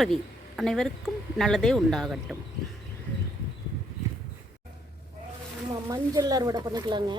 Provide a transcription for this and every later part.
திருப்பதி. அனைவருக்கும் நல்லதே உண்டாகட்டும். நம்ம மஞ்சள் அறுவடை பண்ணிக்கலாங்க.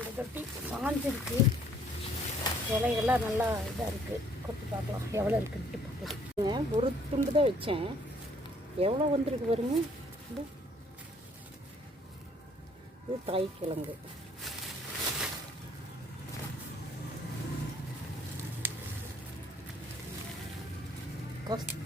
இந்த காஞ்சிருக்கு. இலையெல்லாம் நல்லா இதாக இருக்குது கொத்தி பார்க்கலாம். எவ்வளோ இருக்குன்ட்டு பார்க்கலாம். ஒரு துண்டு தான் வச்சேன். எவ்வளோ வந்திருக்கு பாருங்க. இது தாய்க்கிழங்கு.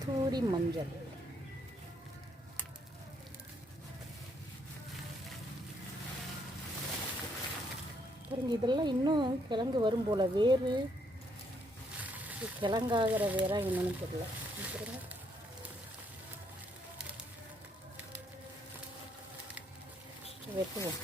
கஸ்தூரி மஞ்சள். பாருங்க இதெல்லாம் இன்னும் கிழங்கு வரும் போல். வேறு கிழங்காகிற வேறா என்னன்னு தெரியல. வெட்டுவோம்.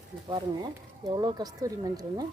பாருங்கள் பாருங்க எவ்வளோ கஸ்தூரி மஞ்சள்னு.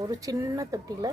ஒரு சின்ன தொட்டியில்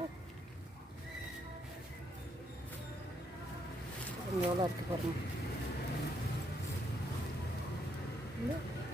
எவ்வளோ இருக்கு பாருங்க.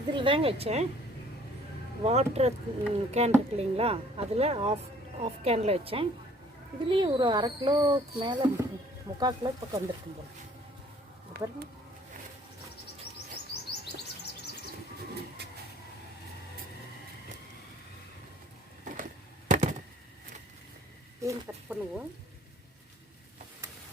இதில் தாங்க வச்சேன். வாட்டர் கேன் இருக்கு இல்லைங்களா? அதில் ஆஃப் ஆஃப் கேனில் வச்சேன். இதுலேயும் ஒரு அரை கிலோக்கு மேலே முக்கால் கிலோ பக்கம் வந்துருக்கும் போல பாருங்க இதையும் கட் பண்ணுவோம்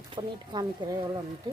கட் பண்ணிட்டு காமிக்கிறேன் எவ்வளோன்ட்டு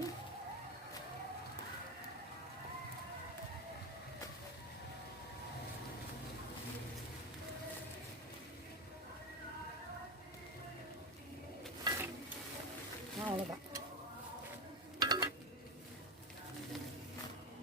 அவ்வளோதான்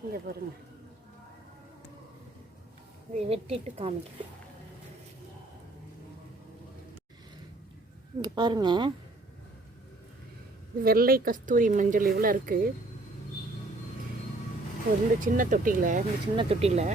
இங்கே பாருங்க. இதை வெட்டிட்டு காமிக்கிறேன். இங்கே பாருங்கள் வெள்ளை கஸ்தூரி மஞ்சள் இவ்வளோ இருக்குது ஒரு இந்த சின்ன தொட்டியில் இந்த சின்ன தொட்டியில்.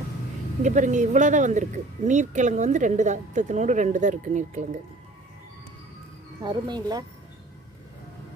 இங்கே பாருங்க இவ்வளோ தான் வந்திருக்கு. நீர்க்கிழங்கு வந்து ரெண்டு தான் தத்தினோடு ரெண்டு தான் இருக்குது நீர்க்கிழங்கு அருமைங்களா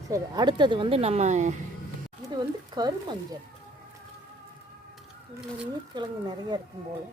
சரி அடுத்தது வந்து நம்ம இது வந்து கருமஞ்சள். இதில் நீர்க்கிழங்கு நிறையா இருக்கும் போல்.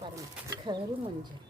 பாருங்கள் கருமஞ்சள்.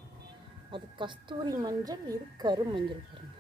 அது கஸ்தூரி மஞ்சள் இது கருமஞ்சள் பாருங்கள்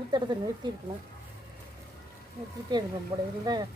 நூத்தரத்தை நிறுத்தி இருக்கணும் நிறுத்திட்டே இருக்கணும் போல இதில்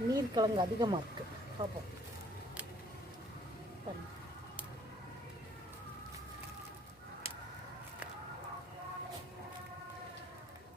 நீர் கலங்கு அதிகமாக இருக்குது பார்ப்போம்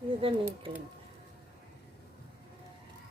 இதுதான் நீர் கிழங்கு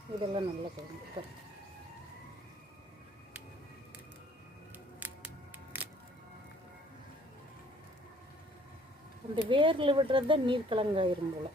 இதெல்லாம் நல்ல கிழங்கு அந்த வேரில் விடுறது தான் நீர் கிழங்காயிரும் போல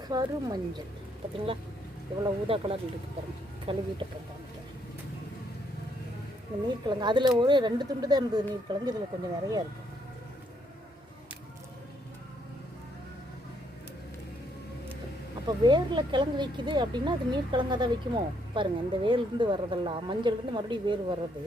கருமஞ்சள் பார்த்தீங்களா எவ்வளோ ஊதா கலர் இருக்கு பாருங்க. கழுவிட்டு பார்த்தாங்க நீர் நீர்க்கிழங்கு அதில் ஒரு ரெண்டு துண்டு தான் இருந்தது நீர்க்கிழங்கு இதில் கொஞ்சம் நிறையா இருக்கு. அப்போ வேரில் கிழங்கு வைக்குது அப்படின்னா அது நீர்க்கிழங்கா தான் வைக்குமோ? பாருங்கள் இந்த வேர்லேருந்து வர்றதெல்லாம் மஞ்சள்லேருந்து மறுபடியும் வேர் வர்றது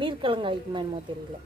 நீர்க்கிழங்கா வைக்குமா என்னமோ தெரியல.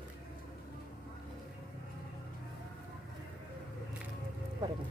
பாருங்க.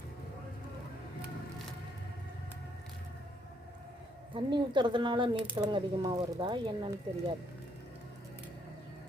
தண்ணி ஊற்றுறதுனால நீர்க்கிழங்கு அதிகமாக வருதா என்னன்னு தெரியாது.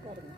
பாருங்க.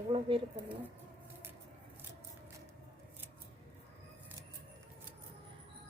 எவ்வளோ பேர் பாருங்க.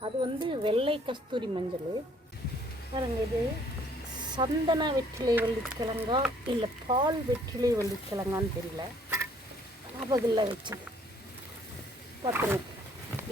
அது வந்து வெள்ளை கஸ்தூரி மஞ்சள். பாருங்க இது சந்தன வெற்றிலை வள்ளிக்கிழங்கா இல்லை பால் வெற்றிலை வள்ளிக்கிழங்கான்னு தெரியல. ஞாபகம் வச்சு வச்சது. பார்த்துருங்க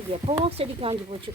இது எப்போவோ செடி காஞ்சி போச்சு.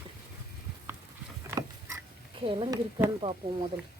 கிழங்கு இருக்கான்னு பார்ப்போம் முதல்ல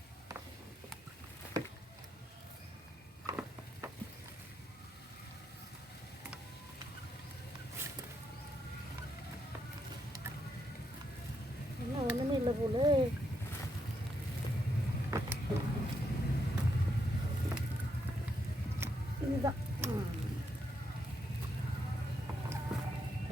என்ன ஒன்றுமே இல்லை போல இதுதான்.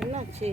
என்னாச்சு?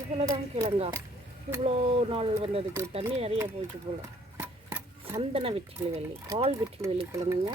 இவ்வளோ தான் கிழங்கா. இவ்வளோ நாள் வந்ததுக்கு தண்ணி நிறைய போயிடுச்சு போல். சந்தன வெற்றிலை வெள்ளி பால் வெற்றிலை வெள்ளி கிழங்குங்க.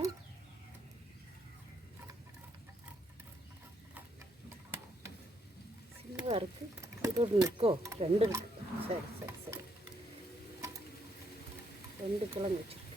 சின்னதாக இருக்குது இது ஒரு நிற்கோ ரெண்டு இருக்கு. சரி சரி சரி. ரெண்டு கிழங்கு வச்சுருக்கோம்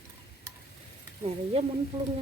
நிறைய முன்புழுங்க.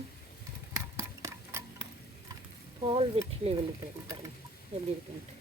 பால் வெற்றிலை வெள்ளிக்கிழங்கு பாருங்க. எப்படி இருக்குன்ட்டு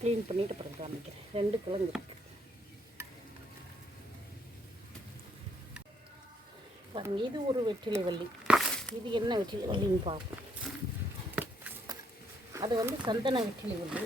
க்ளீன் பண்ணிட்டு அப்புறம் காமிக்கிறேன். ரெண்டு கிழங்கு இருக்கு. பாருங்க இது ஒரு வெற்றிலை வள்ளி. இது என்ன வெற்றிலை வள்ளின்னு பார்ப்போம். அது வந்து சந்தன வெற்றிலை வள்ளி.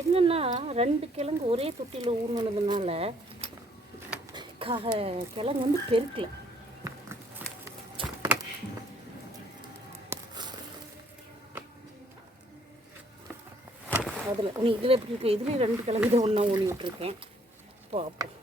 என்னென்னா ரெண்டு கிழங்கு ஒரே தொட்டியில் ஊறினதுனால க கிழங்கு வந்து பெருக்கல. அதில் உனி இதில் எப்படி இருக்கு? இதுலேயும் ரெண்டு கிழங்கு தான் ஒன்றா ஊனி விட்டுருக்கேன். பார்ப்போம்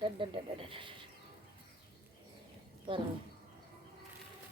டடடடடட. பாருங்க.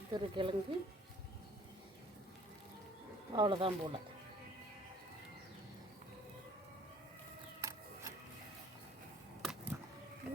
இது ஒரு கிழங்கு. அவ்வளோதான் போல.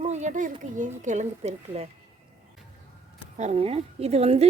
இவ்வளோ இடம் இருக்குது ஏன் கிழங்கு பெருக்கல பாருங்க இது வந்து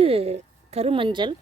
கருமஞ்சள்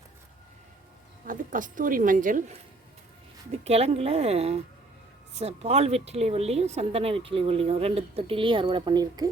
அது கஸ்தூரி மஞ்சள். இது கிழங்குல ச பால் வெற்றிலை வள்ளியும் சந்தன வெற்றிலை வள்ளியும் ரெண்டு தொட்டிலையும் அறுவடை பண்ணியிருக்கு.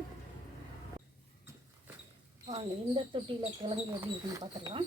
இந்த தொட்டியில் கிழங்கு எப்படி இருக்குன்னு பார்த்துடலாம்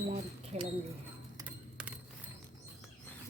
இது கிழங்கு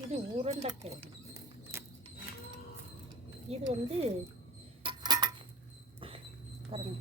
இது உருண்டைக்கிழங்கு. இது வந்து பாருங்க.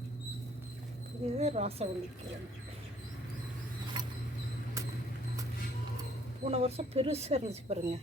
இது ராசவள்ளி கிழங்கு போன வருஷம் பெருசாக இருந்துச்சு பாருங்க.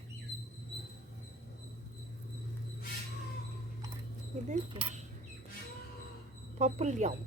இது பப்புள் யாம்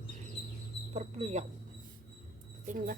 பர்பிள் யாம் பார்த்தீங்களா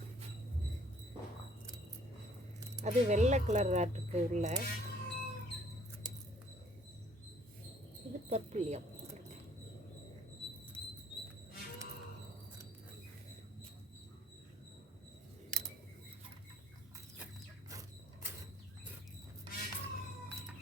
அது வெள்ளை கலர் ஆட்டுக்கு உள்ள இது பர்பிளியம்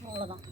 அவ்வளோதான்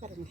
பாருங்க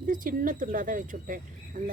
இது சின்ன துண்டாக தான் வச்சு விட்டேன். அந்த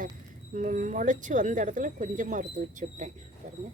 முளைச்சி வந்த இடத்துல கொஞ்சமாக அறுத்து வச்சு விட்டேன். பாருங்க.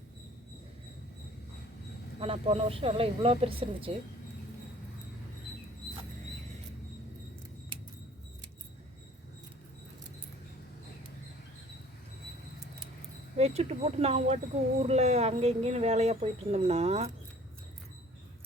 ஆனால் போன வருஷம் எல்லாம் இவ்வளோ பெருசு இருந்துச்சு. வச்சுட்டு போட்டு நான் வாட்டுக்கு ஊரில் அங்கே இங்கேன்னு வேலையாக போயிட்டு இருந்தோம்னா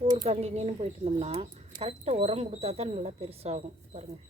ஊருக்கு அங்கே இங்கேன்னு போயிட்டு இருந்தோம்னா கரெக்டாக உரம் கொடுத்தா தான் நல்லா பெருசாகும். பாருங்கள்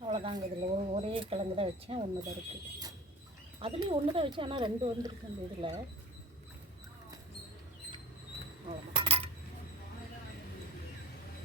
அவ்வளோதாங்க இதில். ஒரு ஒரே கிழங்கு தான் வச்சேன் ஒன்று தான் இருக்குது அதுலேயும் ஒன்று தான் வச்சேன் ஆனால் ரெண்டு வந்துருக்கு அந்த இதில். அவ்வளோதான்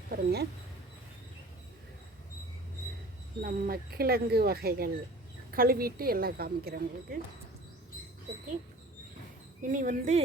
பாருங்க. நம்ம கிழங்கு வகைகள் கழுவிட்டு எல்லாம் காமிக்கிறேன் உங்களுக்கு. ஓகே இனி வந்து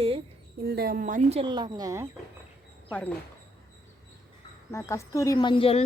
இந்த மஞ்சள்லாங்க பாருங்கள் நான் கஸ்தூரி மஞ்சள்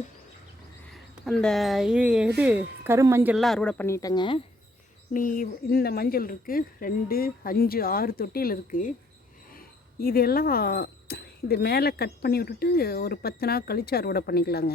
அந்த இது கருமஞ்சள்லாம் அறுவடை பண்ணிட்டேங்க. நீ இந்த மஞ்சள் இருக்குது ரெண்டு அஞ்சு ஆறு தொட்டியில் இருக்குது இதெல்லாம் இது மேலே கட் பண்ணி விட்டுட்டு ஒரு பத்து நாள் கழித்து அறுவடை பண்ணிக்கலாங்க.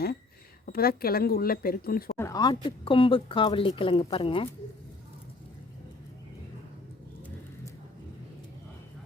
அப்போ தான் கிழங்கு உள்ளே பெருக்குன்னு சொல்ல ஆட்டுக்கொம்பு காவல்லி கிழங்கு பாருங்கள்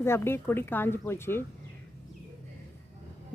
இது அப்படியே கொடி காஞ்சி போச்சு.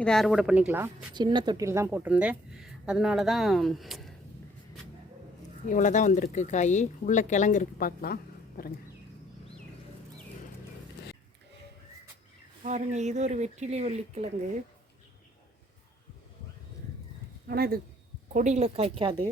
இதை அறுவடை பண்ணிக்கலாம்? சின்ன தொட்டியில் தான் போட்டிருந்தேன். அதனால தான் இவ்வளோ தான் வந்திருக்கு காய். உள்ளே கிழங்கு இருக்குது பார்க்கலாம். பாருங்கள் பாருங்கள் இது ஒரு வெற்றிலை வள்ளிக்கிழங்கு ஆனால் இது கொடியில் காய்க்காது.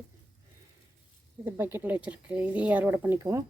இது பக்கெட்டில் வச்சுருக்கு. இதையும் அறுவடை பண்ணிக்குவோம்?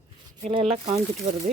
இலையெல்லாம் காஞ்சிட்டு வருது.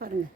பாருங்கள்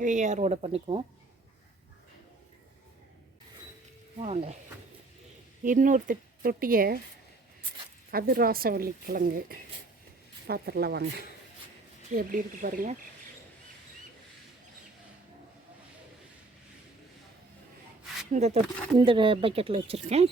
இதையும் அறுவடை பண்ணிக்குவோம். வாங்க. இன்னொரு தொட்டியை அது ராசவள்ளி கிழங்கு. பார்த்துடலாம் வாங்க. எப்படி இருக்குது பாருங்கள் இந்த தொட் இந்த பக்கெட்டில் வச்சுருக்கேன்.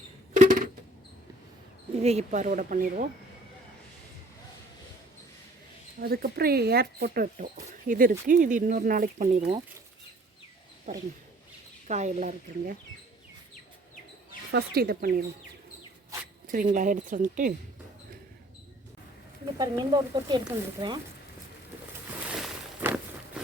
இதை இப்போ அறுவடை பண்ணிடுவோம். அதுக்கப்புறம் ஏர்போர்ட் விட்டோம். இது இருக்குது இது இன்னொரு நாளைக்கு பண்ணிடுவோம். பாருங்கள் காயெல்லாம் இருக்குதுங்க. ஃபஸ்ட்டு இதை பண்ணிடுவோம். சரிங்களா? எடுத்து வந்துட்டு. இது பாருங்கள் இந்த ஒரு தொட்டி எடுத்து வந்துருக்குறேன்.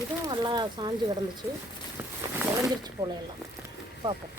இதுவும் நல்லா சாஞ்சு கிடந்துச்சு. உடஞ்சிருச்சு போல எல்லாம். பார்ப்போம்.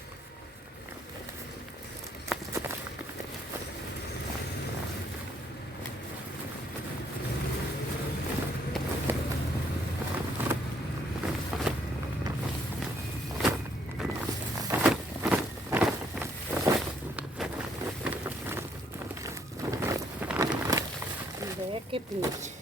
Ой.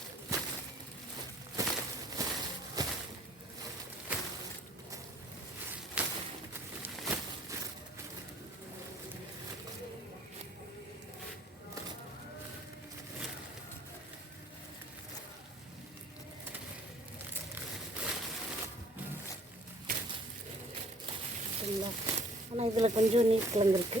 ஆனால் இதில் கொஞ்சம் நீர் கலந்துருக்கு.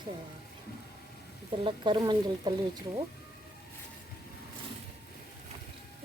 சரி. இதெல்லாம் கருமஞ்சள் தள்ளி வச்சுருவோம்.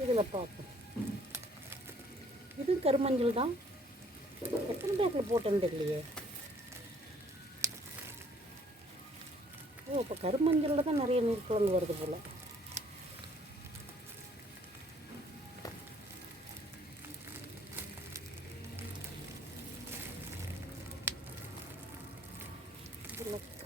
இதில் பார்ப்போம். இது கருமஞ்சள் தான். எத்தனை பேக்கில் போட்டேன்னு தெரியலையே. ஓ இப்போ கருமஞ்சளில் தான் நிறைய நீர் கலந்து வருது போல்.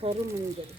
கருமஞ்சள்.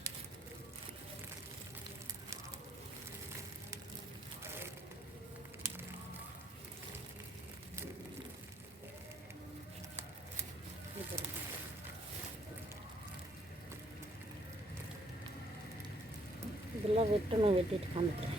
இதெல்லாம் வெட்டணும் வெட்டிட்டு காமிக்கிறேன்.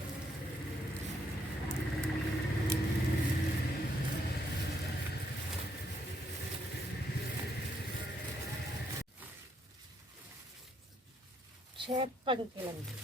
சேப்பங்கிழங்கு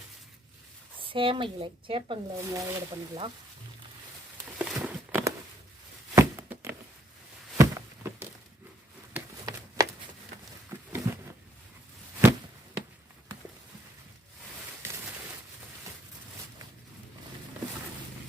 சேம இலை சேப்பங்கிழங்கு அறுவடை பண்ணிக்கலாம்.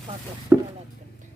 பார்க்கலாம் நல்லா இருக்குன்ட்டு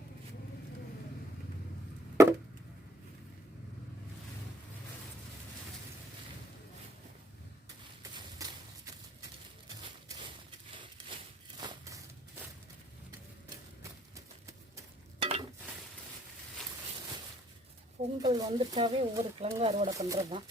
பொங்கல் வந்துட்டாவே ஒவ்வொரு கிழங்கு அறுவடை பண்ணுறது தான்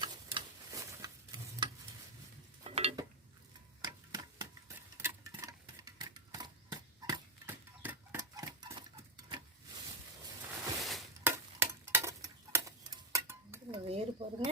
பாருங்க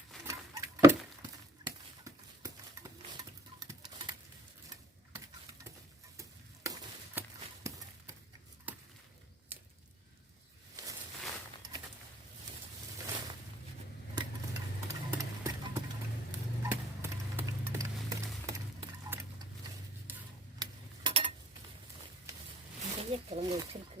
நிறைய கிழங்கு வச்சிருக்கு.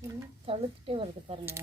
இன்னும் தழுத்துட்டே வருது பாருங்க.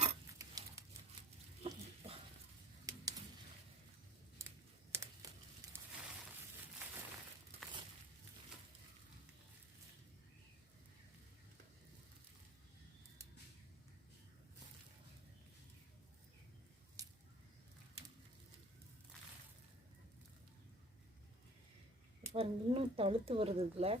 இப்போ இன்னும் தழுத்து வருது இதில்.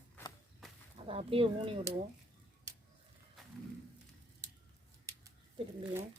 அதை அப்படியே ஊனி விடுவோம். திரும்பியும்.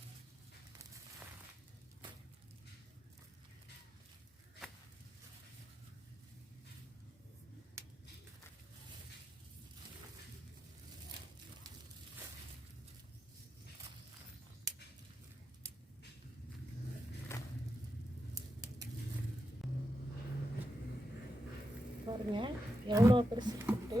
பாருங்க. எவ்வளோ பெருசு புட்டு.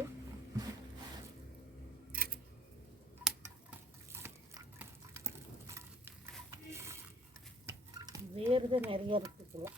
வேர்தான் நிறைய இருக்குதுல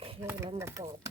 கிழங்க போகும்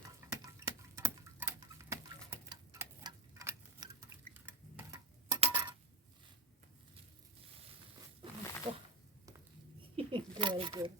Good, good.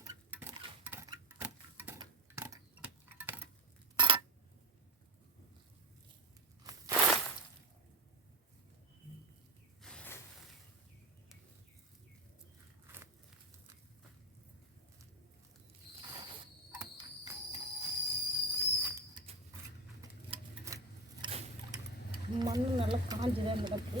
மண் நல்லா காஞ்சி தான் கிடக்கு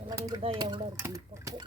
விலங்கு தான் எவ்வளோ இருக்கும் பக்கம்?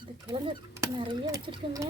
இந்த கிழங்கு நிறைய வச்சுருக்கேங்க.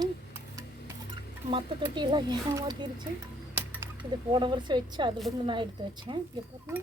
மற்ற தொட்டியெல்லாம் ஏமாத்திருச்சு இது போன வருஷம் வச்சு அதுலேருந்து நான் எடுத்து வச்சேன். இங்கே பாருங்க.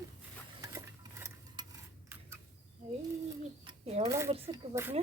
எவ்வளோ வருஷம் இருக்குது பாருங்க.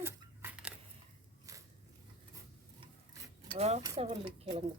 റോസവള്ളിക്കിഴങ്ങ്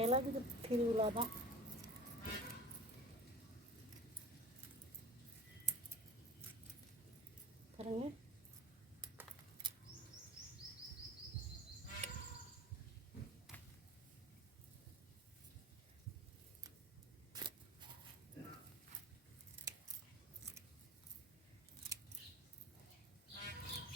கிழங்கு திருவிழா தான். பாருங்க.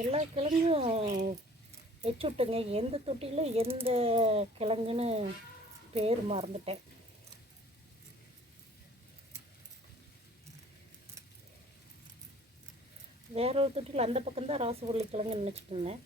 எல்லா கிழங்கும் வச்சு விட்டுங்க. எந்த தொட்டியில் எந்த கிழங்குன்னு பேர் மறந்துட்டேன். வேற ஒரு தொட்டியில் அந்த பக்கம் தான் ராசவள்ளி கிழங்கு நினச்சிட்டு இருந்தேன்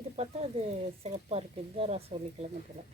இது பார்த்தா அது சிகப்பாக இருக்குது இதுதான் ராசவள்ளி கிழங்கு போல்.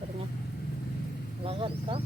பாருங்க. அழகாக இருக்கா?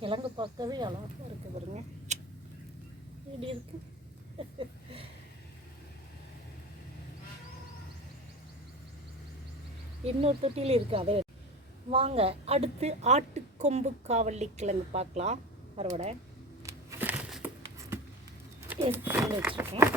கிழங்கு பார்க்கவே அழகாக இருக்குது பாருங்க. இப்படி இருக்கு இன்னொரு தொட்டியில் இருக்கு அதே வாங்க அடுத்து ஆட்டுக்கொம்பு காவல்லி கிழங்கு பார்க்கலாம். அறுவடை எடுத்து வச்சுருக்கேன்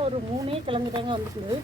ஒரு மூணே கிழங்கு தாங்க வந்துருக்குது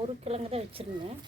ஒரு கிழங்கு தான் வச்சுருந்தேன்.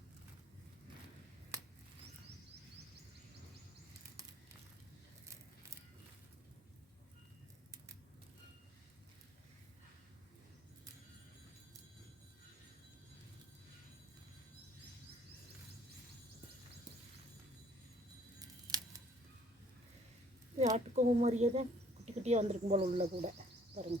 இது மாதிரியே தான் குட்டி குட்டியாக வந்திருக்கும் போல் உள்ள கூட. பாருங்க.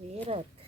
வேற இருக்கு.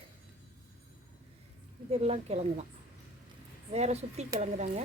இதெல்லாம் கிழங்கு தான் வேற சுற்றி கிழங்கு தாங்க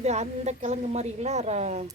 இது அந்த கிழங்கு மாதிரிலாம்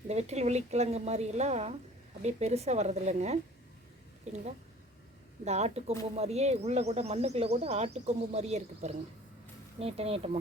இந்த வெற்றில் வெளி கிழங்கு மாதிரிலாம் அப்படியே பெருசாக வர்றதில்லைங்க. சரிங்களா? இந்த ஆட்டுக்கொம்பு மாதிரியே உள்ளே கூட மண்ணுக்குள்ளே கூட ஆட்டுக்கொம்பு மாதிரியே இருக்குது பாருங்கள் நீட்ட நீட்டமா.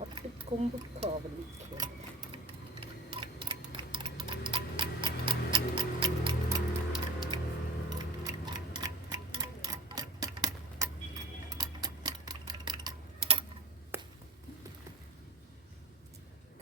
ஆட்டுக்கொம்பு காவலி.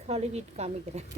கழுவிட்டு காமிக்கிறேன்.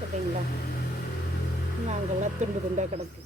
பார்த்தீங்களா நாங்கள்லாம் துண்டு துண்டாக கிடக்கு.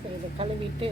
சரி இதை கழுவிட்டு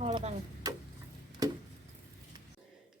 அவ்வளோதாங்க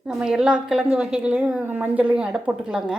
நம்ம எல்லா கிழங்கு வகைகளையும் மஞ்சளையும் எடை போட்டுக்கலாங்க.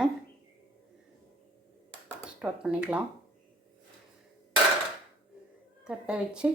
ஸ்டார்ட் பண்ணிக்கலாம். தட்டை வச்சு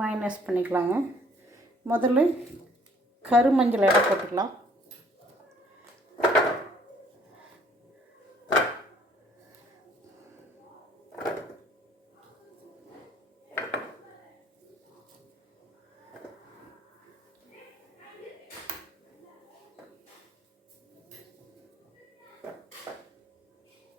மைனஸ் பண்ணிக்கலாங்க. முதல்ல கருமஞ்சள் இடம் போட்டுக்கலாம்.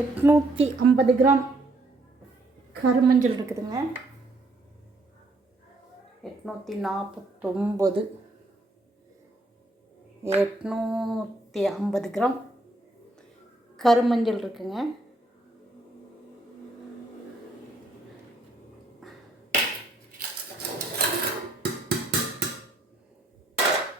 எட்நூற்றி ஐம்பது கிராம் கருமஞ்சள் இருக்குதுங்க. எட்நூற்றி நாற்பத்தொம்பது. எட்நூற்றி ஐம்பது கிராம் கருமஞ்சள் இருக்குங்க.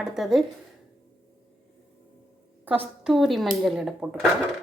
அடுத்தது கஸ்தூரி மஞ்சள் எடை போட்டுக்கலாம்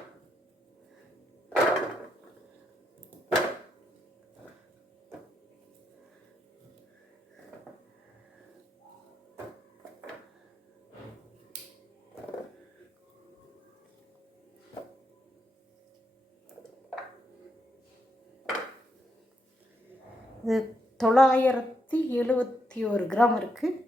இது தொள்ளாயிரத்தி எழுபத்தி ஒரு கிராம் இருக்குது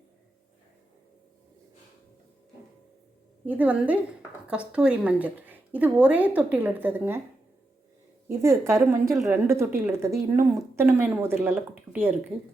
இது வந்து கஸ்தூரி மஞ்சள். இது ஒரே தொட்டியில் எடுத்ததுங்க. இது கருமஞ்சள் ரெண்டு தொட்டியில் எடுத்தது. இன்னும் முத்தனமேன் முதல்லலாம் குட்டி குட்டியாக இருக்குது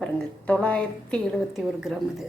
பாருங்கள் தொள்ளாயிரத்தி எழுபத்தி ஒரு கிராம் இது.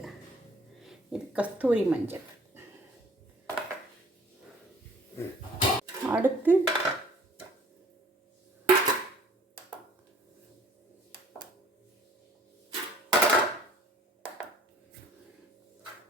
இது கஸ்தூரி மஞ்சள். அடுத்து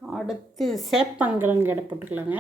அடுத்து சேப்பங்கிழங்கு எடை போட்டுக்கலாங்க.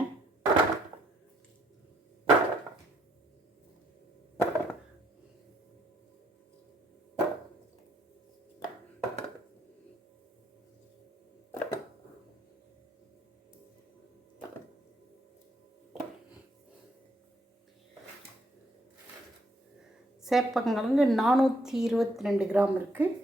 சேப்பங்கிழங்கு நானூற்றி இருபத்தி ரெண்டு கிராம் இருக்குது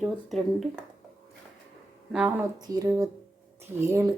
இருபத்தி ரெண்டு நானூற்றி இருபத்தி ஏழு.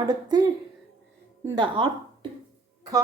அடுத்து இந்த ஆட்டு கா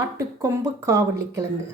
ஆட்டுக்கொம்பு காவலி கிழங்கு.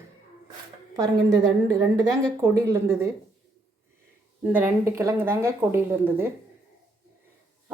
பாருங்கள் இந்த ரெண்டு ரெண்டு தாங்க கொடியில் இருந்தது. இந்த ரெண்டு கிழங்கு தாங்க கொடியில் இருந்தது.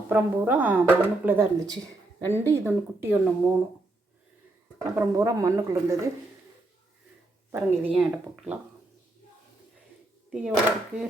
அப்புறம் பூரா மண்ணுக்குள்ளே தான் இருந்துச்சு. ரெண்டு இது ஒன்று குட்டி ஒன்று மூணு. அப்புறம் பூரா மண்ணுக்குள்ளே இருந்தது. பாருங்கள் இதையும் எடை போட்டுக்கலாம். இது எவ்வளோ இருக்குது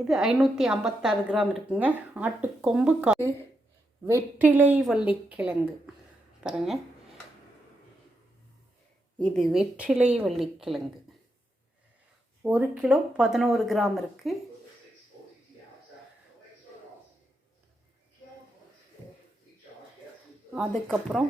இது ஐநூற்றி ஐம்பத்தாறு கிராம் இருக்குங்க. ஆட்டுக்கொம்பு காது வெற்றிலை வள்ளிக்கிழங்கு. பாருங்கள் இது வெற்றிலை வள்ளிக்கிழங்கு. ஒரு கிலோ பதினோரு கிராம் இருக்குது அதுக்கப்புறம்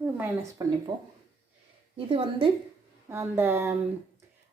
இது மைனஸ் பண்ணிப்போம். இது வந்து அந்த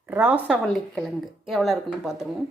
ராசவள்ளி கிழங்கு எவ்வளோ இருக்குன்னு பார்த்துருவோம்.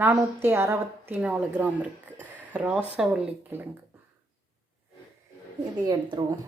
நானூற்றி அறுபத்தி நாலு கிராம் இருக்குது ராசவள்ளி கிழங்கு இது எடுத்துருவோம்.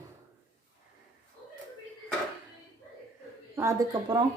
அதுக்கப்புறம்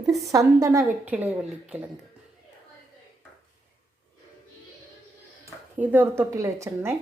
இது சந்தன வெற்றிலை வள்ளிக்கிழங்கு. இது ஒரு தொட்டியில் வச்சுருந்தேன்.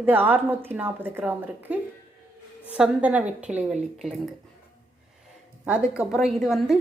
இது அறுநூற்றி நாற்பது கிராம் இருக்குது சந்தன வெற்றிலை வள்ளிக்கிழங்கு. அதுக்கப்புறம் இது வந்து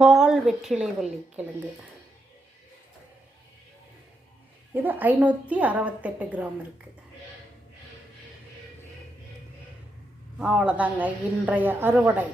பால் வெற்றிலை வள்ளிக்கிழங்கு. இது ஐநூற்றி அறுபத்தெட்டு கிராம் இருக்குது அவ்வளோதாங்க இன்றைய அறுவடை.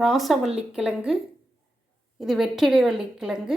ராசவள்ளிக்கிழங்கு இது வெற்றிலை வள்ளிக்கிழங்கு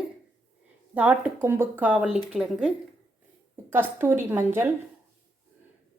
இது ஆட்டுக்கொம்புக்காவள்ளி கிழங்கு கஸ்தூரி மஞ்சள்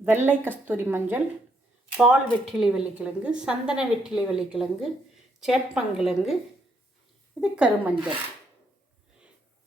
வெள்ளை கஸ்தூரி மஞ்சள் பால் வெற்றிலை வள்ளிக்கிழங்கு சந்தன வெற்றிலை வள்ளிக்கிழங்கு சேப்பங்கிழங்கு இது கருமஞ்சள்.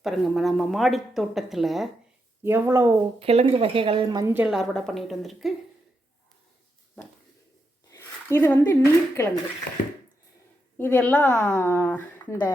பாருங்கம்மா நம்ம மாடி தோட்டத்தில் எவ்வளோ கிழங்கு வகைகள் மஞ்சள் அறுவடை பண்ணிட்டு வந்திருக்கு. இது வந்து நீர்க்கிழங்கு. இதெல்லாம் இந்த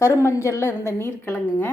கருமஞ்சளில் இருந்த நீர்க்கிழங்குங்க.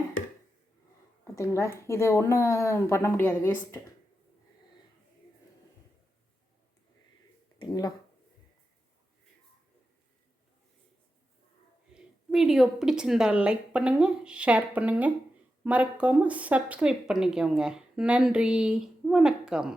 பார்த்தீங்களா இது ஒன்றும் பண்ண முடியாது வேஸ்ட்டு பார்த்தீங்களா வீடியோ பிடிச்சிருந்தால் லைக் பண்ணுங்கள் ஷேர் பண்ணுங்கள் மறக்காமல் சப்ஸ்கிரைப் பண்ணிக்கோங்க. நன்றி வணக்கம்.